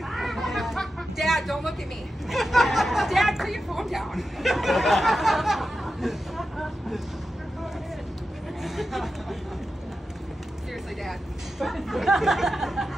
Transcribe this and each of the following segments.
Dad, don't look at me. Dad, put your phone down. Seriously, Dad.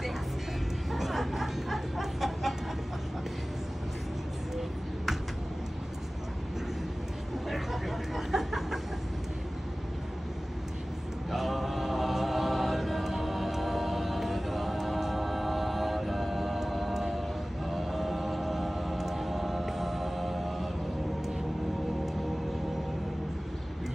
Thanks.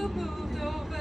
you moved over.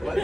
What?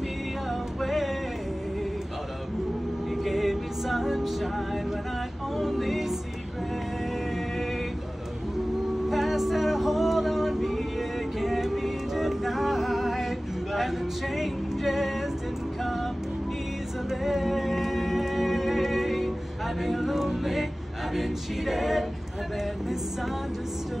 Been cheated, I've been misunderstood.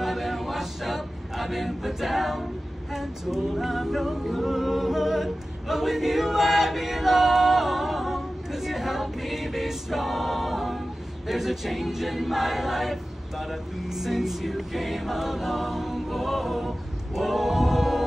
I've been washed up, I've been put down, and told I'm no good. But with you I belong, cause you help me be strong. There's a change in my life but since you came along. Whoa, whoa,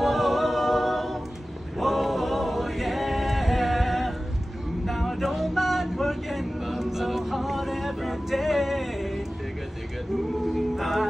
I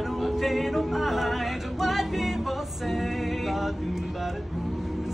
don't pay no mind to what people say.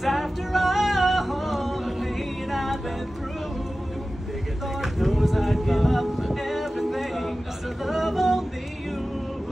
After all the pain I've been through, I'd give up everything to love only you.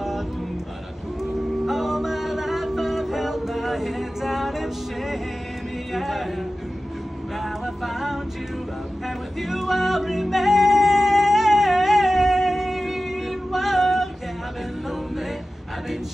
All my life I've held my in shame, yeah.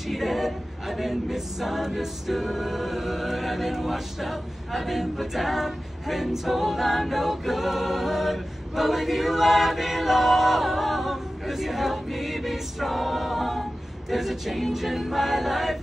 Cheated, I've been misunderstood, I've been washed up, I've been put down, been told I'm no good. But with you I belong, cause you help me be strong. There's a change in my life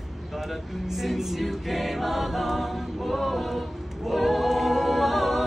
since you came along. Whoa, whoa,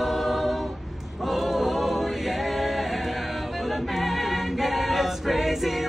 oh yeah. Well, a man gets crazy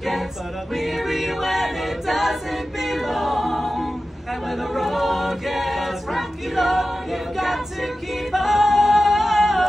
gets weary when it doesn't belong. And when the road gets rocky, Lord, you've got to keep on.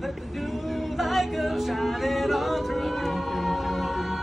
Let the new light come shining on through.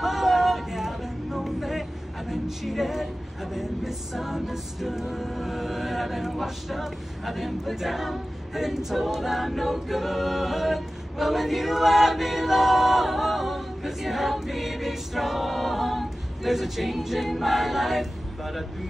Oh, yeah, I've been lonely, I've been cheated, I've been misunderstood, I've been washed up, I've been put down, been told I'm no good. But with you I belong, cause you help me be strong. There's a change in my life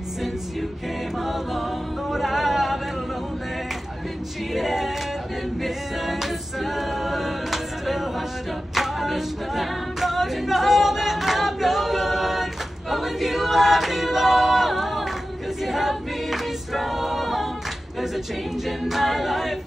since you came along. Lord, I've been lonely, I've been cheated, I've been misunderstood, I've been washed up, I've been put down. Lord, you know that I'm no good, but with you I belong, cause you help me be strong. There's a change in my life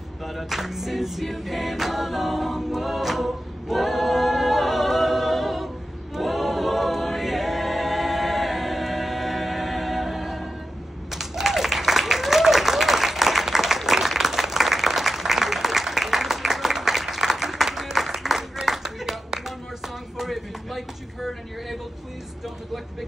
since you came along. Whoa, whoa,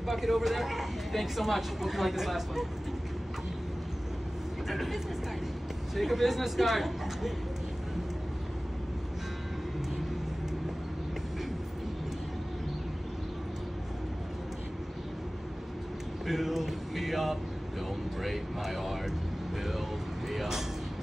big bucket over there. Thanks so much. Hope you like this last one. Take a business card. Build me up, don't break my heart. Build me up,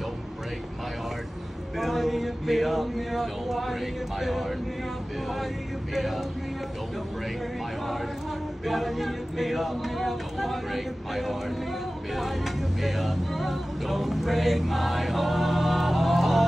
don't break my heart. Build me up, don't break my heart. Build me up, don't break my heart. Build me up, don't break my heart. Build me up, don't break my heart.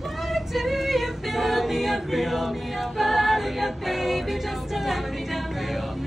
Why do you fill me up, fill me up, body up, baby, just to let me down?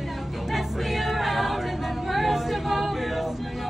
Mess me around, and then worst of all,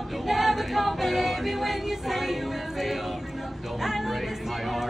you never call baby when you say you will. Don't break my heart.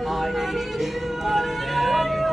you I need you. more than anyone,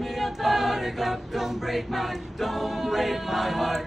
me up, buttercup, don't break my, don't break my heart.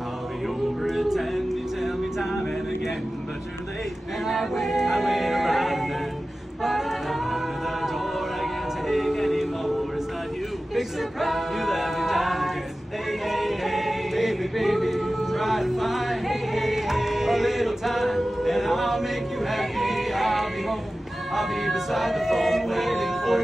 I'll be You'll pretend you tell me time and again, but you're late. And I wait. I wait around then. But under the door, I can't take anymore. It's not you. Big surprise. You let me down again. Hey, hey, hey, baby, baby, try to find, hey, hey, hey, a little time, and I'll make you happy. I'll be home. I'll be beside the phone waiting for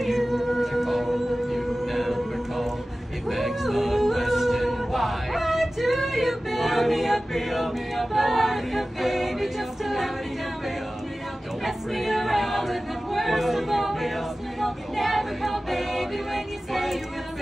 you. To call, you never call. It begs the question why. Why do you build me up, build me up, buttercup baby, just to let me down, build me up, Don't mess me around, and then worst of all, me up. never call baby when you say you will,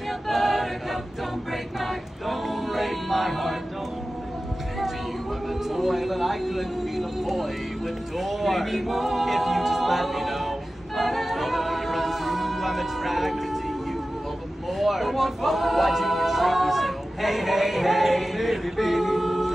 me up, buttercup, don't break my, Don't break my heart, don't. to you I'm a toy, but I couldn't be the boy you adore. Anymore. If you just let me know. Although you're untrue, I'm attracted to you all the more. Why do you treat me so? Hey, hey, hey, baby, baby,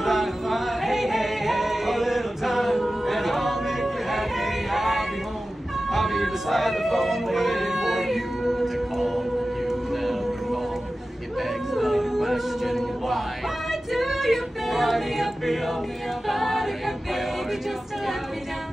try to find, hey, hey, hey, a little time, and I'll make you happy. I'll be home. I'll be beside the phone waiting real. But if your baby just to let me down,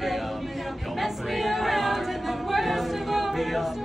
mess me around and the worst of all worst.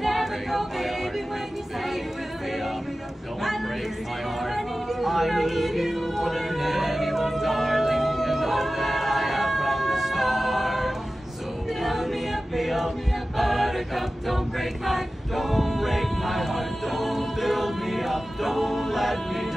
Never go, baby, when you say you will. Don't break my heart. I need you more than anyone, darling, and all that I am from the start. So build me up, build me up, buttercup, don't break my, don't break my heart, don't build me up, don't let me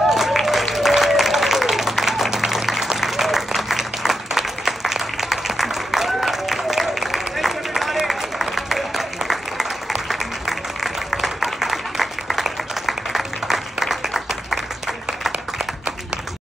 Woo!